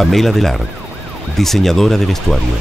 Pamela Delar, diseñadora de vestuario.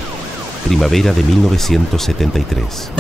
Primavera de 1973.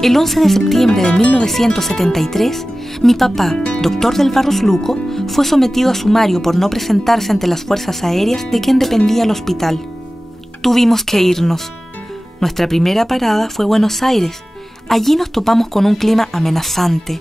El 11 de septiembre de 1973, mi papá, doctor del Barros Luco, fue sometido a sumario por no presentarse ante las fuerzas aéreas de quien dependía el hospital. Tuvimos que irnos. Nuestra primera parada fue Buenos Aires. Allí nos topamos con un clima amenazante.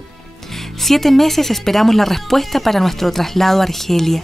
Siete meses esperamos la respuesta para nuestro traslado a Argelia.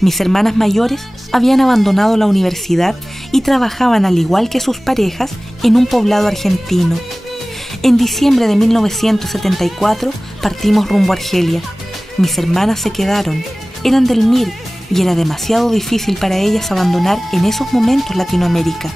Mis hermanas mayores habían abandonado la universidad y trabajaban al igual que sus parejas en un poblado argentino. En diciembre de 1974 partimos rumbo a Argelia. Mis hermanas se quedaron, eran del MIR y era demasiado difícil para ellas abandonar en esos momentos Latinoamérica.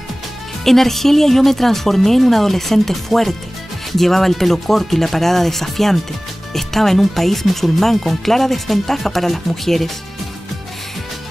En Argelia yo me transformé en un adolescente fuerte. Llevaba el pelo corto y la parada desafiante. Estaba en un país musulmán con clara desventaja para las mujeres.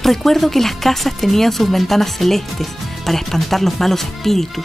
Recuerdo que las casas tenían sus ventanas celestes para espantar los malos espíritus.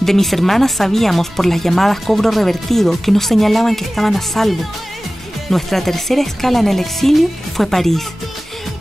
De mis hermanas sabíamos por las llamadas cobro revertido que nos señalaban que estaban a salvo. Nuestra tercera escala en el exilio fue París.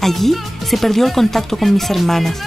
Allí se perdió el contacto con mis hermanas.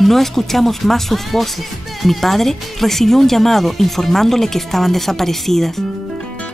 No escuchamos más sus voces. Mi padre recibió un llamado informándole que estaban desaparecidas.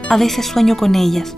A veces sueño con ellas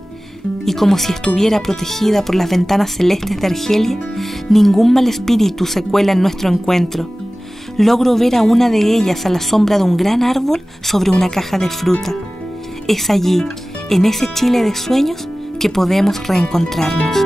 y como si estuviera protegida por las ventanas celestes de Argelia, ningún mal espíritu se cuela en nuestro encuentro logro ver a una de ellas a la sombra de un gran árbol sobre una caja de fruta. Es allí, en ese Chile de sueños, que podemos reencontrarnos.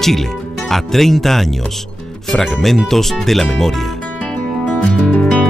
Chile, a 30 años. Fragmentos de la memoria.